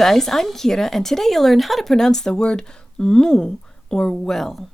guys, I'm Kira, and today you'll learn how to pronounce the word nu, or well.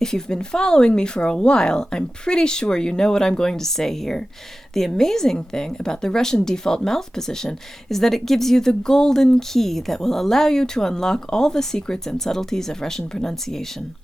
If you've been following me for a while, I'm pretty sure you know what I'm going to say here. The amazing thing about the Russian default mouth position is that it gives you the golden key that will allow you to unlock all the secrets and subtleties of Russian pronunciation.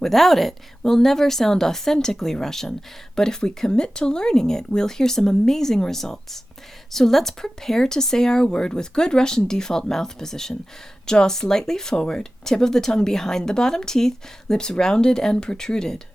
Without it, we'll never sound authentically Russian, but if we commit to learning it, we'll hear some amazing results. So let's prepare to say our word with good Russian default mouth position. Jaw slightly forward, tip of the tongue behind the bottom teeth, lips rounded and protruded.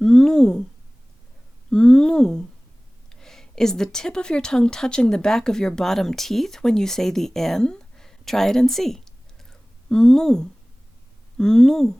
Nu. Nu. Is the tip of your tongue touching the back of your bottom teeth when you say the N? Try it and see. Nu. Nu.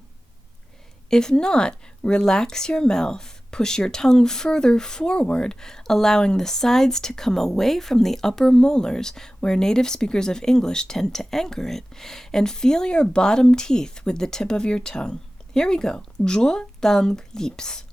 If not, relax your mouth, push your tongue further forward, allowing the sides to come away from the upper molars where native speakers of English tend to anchor it, and feel your bottom teeth with the tip of your tongue. Here we go. Jaw, tongue, lips.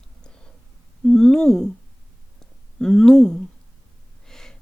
Nu. Nu.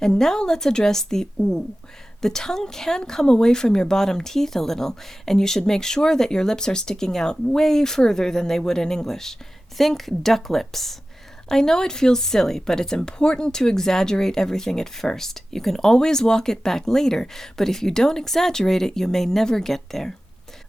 And now let's address the u. The tongue can come away from your bottom teeth a little, and you should make sure that your lips are sticking out way further than they would in English. Think duck lips. I know it feels silly, but it's important to exaggerate everything at first. You can always walk it back later, but if you don't exaggerate it, you may never get there.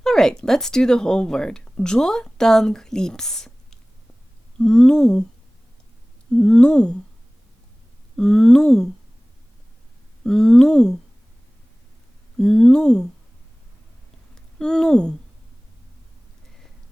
All right, let's do the whole word. Jaw, tongue, lips. Nu. Nu. Nu. Nu. Nu. Nu.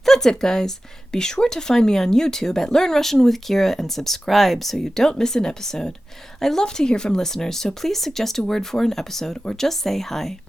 That's it, guys. Be sure to find me on YouTube at Learn Russian with Kira and subscribe so you don't miss an episode. I love to hear from listeners, so please suggest a word for an episode or just say hi.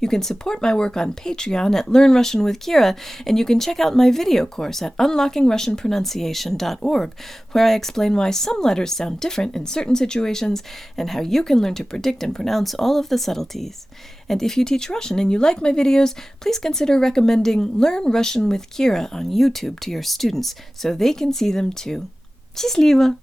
You can support my work on Patreon at Learn Russian with Kira, and you can check out my video course at unlockingrussianpronunciation.org, where I explain why some letters sound different in certain situations and how you can learn to predict and pronounce all of the subtleties. And if you teach Russian and you like my videos, please consider recommending Learn Russian with Kira on YouTube to your students so they can see them too. Счастливо!